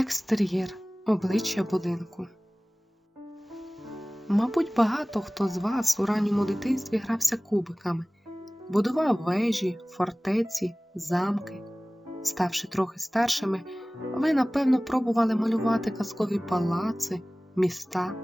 Екстер'єр обличчя будинку. Мабуть, багато хто з вас у ранньому дитинстві грався кубиками, будував вежі, фортеці, замки. Ставши трохи старшими, ви напевно пробували малювати казкові палаци, міста.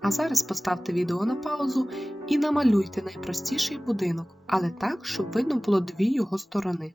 А зараз поставте відео на паузу і намалюйте найпростіший будинок, але так, щоб видно було дві його сторони.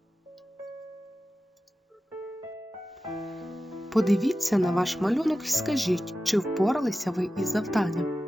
Подивіться на ваш малюнок і скажіть, чи впоралися ви із завданням.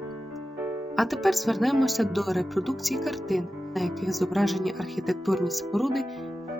А тепер звернемося до репродукції картин, на яких зображені архітектурні споруди,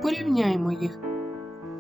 порівняємо їх.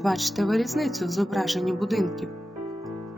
Бачите ви різницю в зображенні будинків.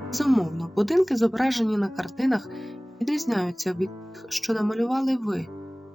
Безумовно, будинки, зображені на картинах, відрізняються від тих, що намалювали ви,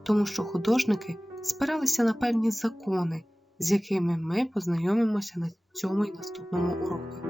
тому що художники спиралися на певні закони, з якими ми познайомимося на цьому і наступному уроку.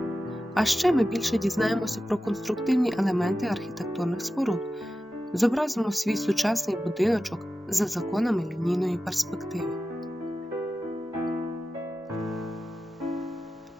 А ще ми більше дізнаємося про конструктивні елементи архітектурних споруд, зобразимо свій сучасний будиночок за законами лінійної перспективи.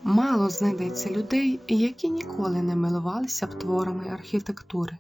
Мало знайдеться людей, які ніколи не милувалися б творами архітектури.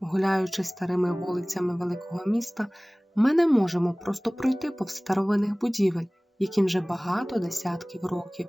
Гуляючи старими вулицями великого міста, ми не можемо просто пройти повз старовинних будівель, яким вже багато десятків років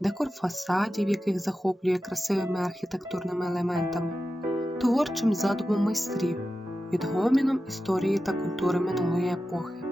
декор фасадів, яких захоплює красивими архітектурними елементами, творчим задумом майстрів, відгоміном історії та культури минулої епохи.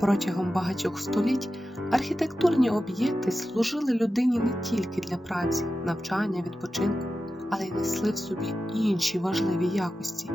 Протягом багатьох століть архітектурні об'єкти служили людині не тільки для праці, навчання, відпочинку, але й несли в собі інші важливі якості,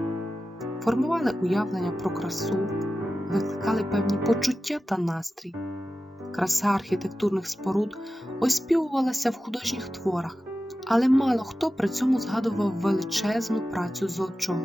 формували уявлення про красу, викликали певні почуття та настрій. Краса архітектурних споруд оспівувалася в художніх творах, але мало хто при цьому згадував величезну працю зодчого.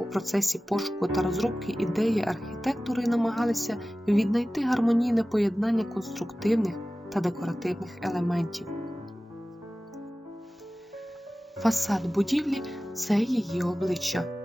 У процесі пошуку та розробки ідеї архітектори намагалися віднайти гармонійне поєднання конструктивних та декоративних елементів. Фасад будівлі це її обличчя.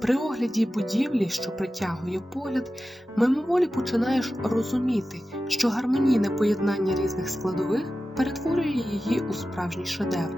При огляді будівлі, що притягує погляд, мимоволі починаєш розуміти, що гармонійне поєднання різних складових перетворює її у справжній шедевр.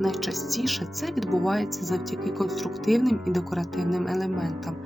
Найчастіше це відбувається завдяки конструктивним і декоративним елементам,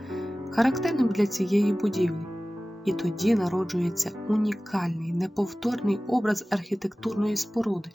характерним для цієї будівлі, і тоді народжується унікальний неповторний образ архітектурної споруди.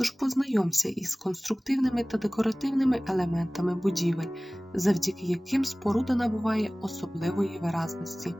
Тож познайомся із конструктивними та декоративними елементами будівель, завдяки яким споруда набуває особливої виразності.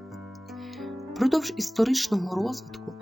Продовж історичного розвитку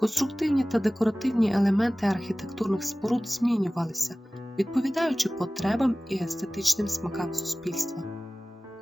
конструктивні та декоративні елементи архітектурних споруд змінювалися, відповідаючи потребам і естетичним смакам суспільства.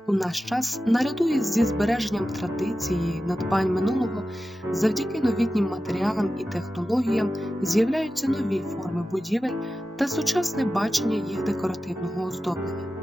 У наш час, наряду із зі збереженням традиції, надбань минулого, завдяки новітнім матеріалам і технологіям з'являються нові форми будівель та сучасне бачення їх декоративного оздоблення.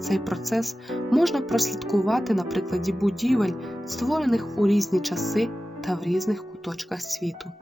Цей процес можна прослідкувати на прикладі будівель, створених у різні часи та в різних куточках світу.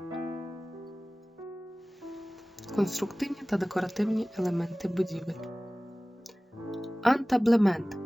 Конструктивні та декоративні елементи будівель. Антаблемент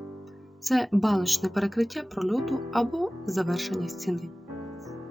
це балочне перекриття прольоту або завершення стіни.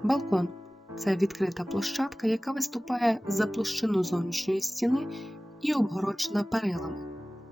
Балкон це відкрита площадка, яка виступає за площину зовнішньої стіни і обгороджена перилами.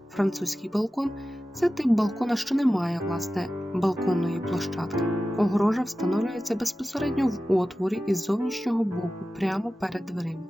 Французький балкон це тип балкона, що не має власне балконної площадки. Огорожа встановлюється безпосередньо в отворі із зовнішнього боку, прямо перед дверима.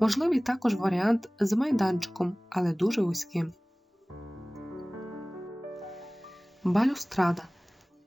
Можливий також варіант з майданчиком, але дуже вузьким. Балюстрада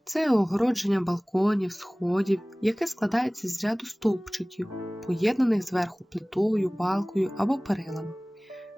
це огородження балконів, сходів, яке складається з ряду стовпчиків, поєднаних зверху плитою, балкою або перилами.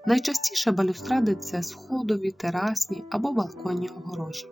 Найчастіше балюстради це сходові, терасні або балконні огорожі.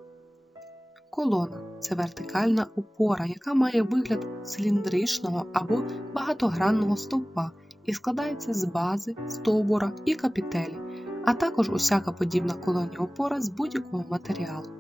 Колона це вертикальна опора, яка має вигляд циліндричного або багатогранного стовпа і складається з бази, стовбура і капітелі, а також усяка подібна колонія опора з будь-якого матеріалу.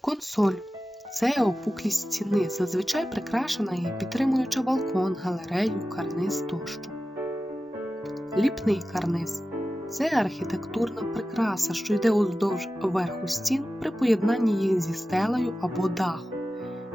Консоль це опуклість стіни, зазвичай прикрашена і підтримуючи балкон, галерею, карниз тощо. Ліпний карниз це архітектурна прикраса, що йде уздовж верху стін при поєднанні їх зі стелею або дахом.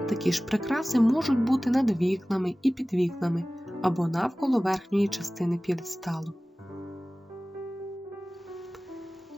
Такі ж прикраси можуть бути над вікнами і під вікнами, або навколо верхньої частини п'єдесталу.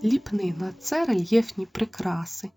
Ліпнина це рельєфні прикраси,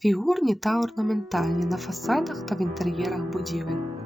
фігурні та орнаментальні на фасадах та в інтер'єрах будівель.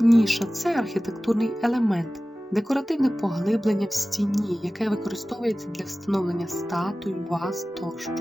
Ніша це архітектурний елемент, декоративне поглиблення в стіні, яке використовується для встановлення статуй, ваз тощо.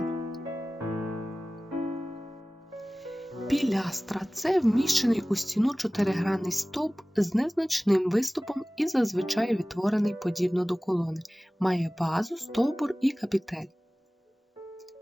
Пілястра це вміщений у стіну чотиригранний стовп з незначним виступом і зазвичай відтворений подібно до колони, має базу, стовбур і капітель.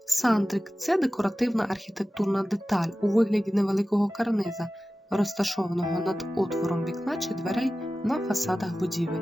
Сандрик це декоративна архітектурна деталь у вигляді невеликого карниза, розташованого над отвором вікна чи дверей на фасадах будівель.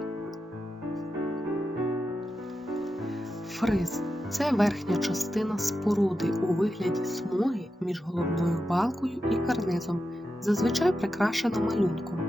Фриз це верхня частина споруди у вигляді смуги між головною балкою і карнизом, зазвичай прикрашена малюнком.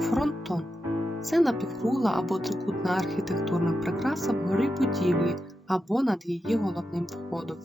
Фронтон це напівкругла або трикутна архітектурна прикраса вгори будівлі або над її головним входом.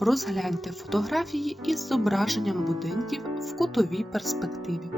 Розгляньте фотографії із зображенням будинків в кутовій перспективі.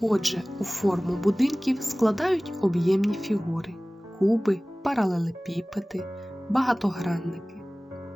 Отже, у форму будинків складають об'ємні фігури, куби, паралелепіпеди, багатогранники.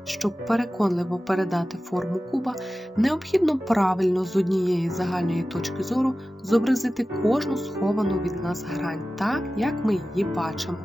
Щоб переконливо передати форму куба, необхідно правильно з однієї загальної точки зору зобразити кожну сховану від нас грань так, як ми її бачимо.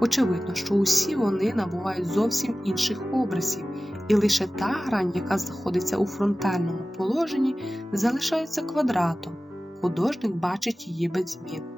Очевидно, що усі вони набувають зовсім інших образів, і лише та грань, яка знаходиться у фронтальному положенні, залишається квадратом художник бачить її без змін.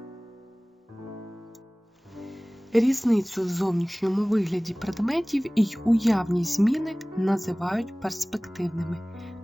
Різницю в зовнішньому вигляді предметів і уявні зміни називають перспективними,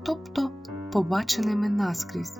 тобто побаченими наскрізь.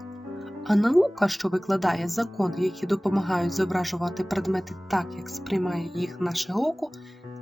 А наука, що викладає закони, які допомагають зображувати предмети так, як сприймає їх наше око,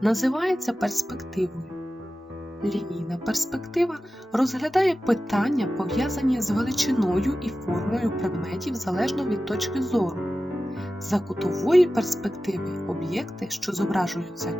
називається перспективою. Лінійна перспектива розглядає питання, пов'язані з величиною і формою предметів залежно від точки зору. За кутової перспективи об'єкти, що зображуються,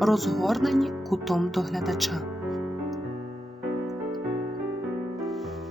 розгорнені кутом до глядача.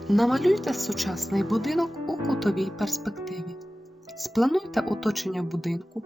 Намалюйте сучасний будинок у кутовій перспективі. Сплануйте оточення будинку.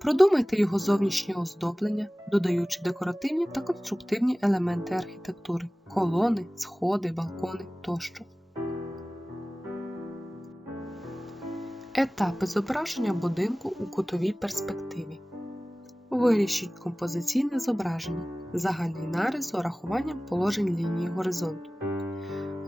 Продумайте його зовнішнє оздоблення, додаючи декоративні та конструктивні елементи архітектури колони, сходи, балкони тощо. Етапи зображення будинку у кутовій перспективі. Вирішіть композиційне зображення, загальний нарис з урахуванням положень лінії горизонту.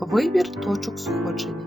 Вибір точок сходження.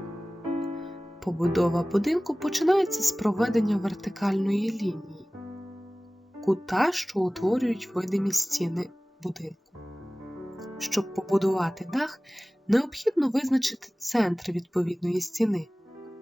Побудова будинку починається з проведення вертикальної лінії кута, що утворюють видимі стіни будинку. Щоб побудувати дах, необхідно визначити центр відповідної стіни.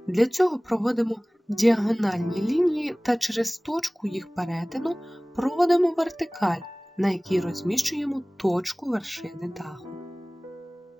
Для цього проводимо діагональні лінії та через точку їх перетину проводимо вертикаль, на якій розміщуємо точку вершини даху.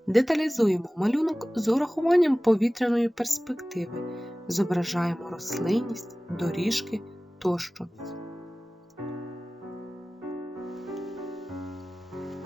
Деталізуємо малюнок з урахуванням повітряної перспективи, зображаємо рослинність, доріжки тощо.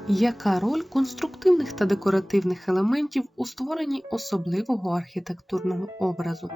Яка роль конструктивних та декоративних елементів у створенні особливого архітектурного образу?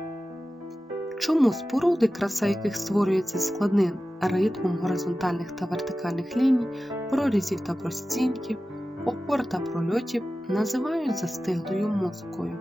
Чому споруди, краса яких створюється складним ритмом горизонтальних та вертикальних ліній, прорізів та простінків, опор та прольотів називають застиглою музикою?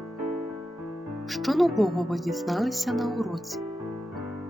Що нового ви дізналися на уроці?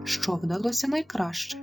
Що вдалося найкраще?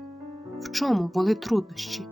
В чому були труднощі?